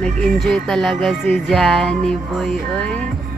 Nag-enjoy talaga si Johnny Boy, oy.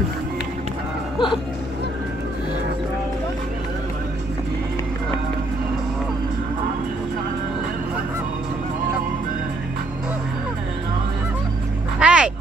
Hey!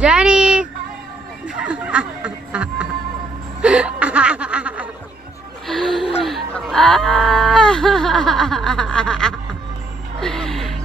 Johnny!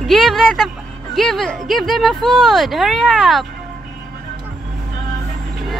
give that give give them a food. Hurry up.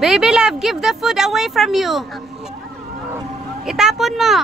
Baby love, give the food away from you. Itapon mo.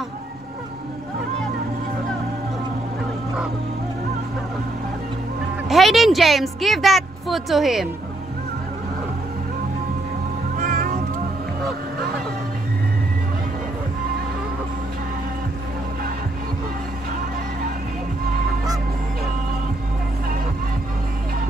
Hayden James, give that food to him.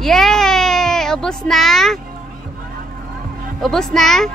Yay! Ubus na? Ubus na?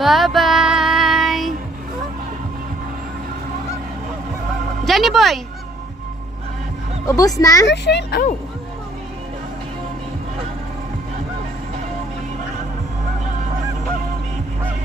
Bye-bye! Johnny boy! Ubus na? Shame. Oh.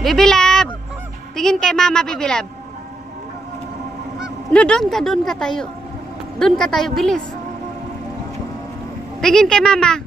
Baby Lab! Tingin kay Mama, Baby Lab. No, doon ka, doon ka tayo. Doon ka tayo, bilis. Tingin kay Mama.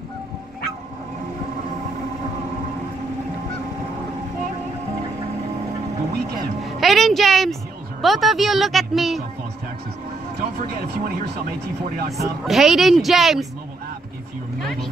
Hayden James, both of you look at me. South Falls, Texas. Don't forget, if you want to hear something, AT40.com. Hayden James. Mobile app if you're mobile.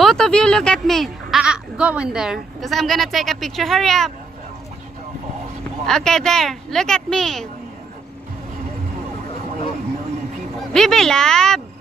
Both of you look at me. Ah, ah, go in there. Because I'm gonna take a picture. Hurry up. Okay, there. Look at me. Bibi Lab.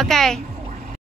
Okay.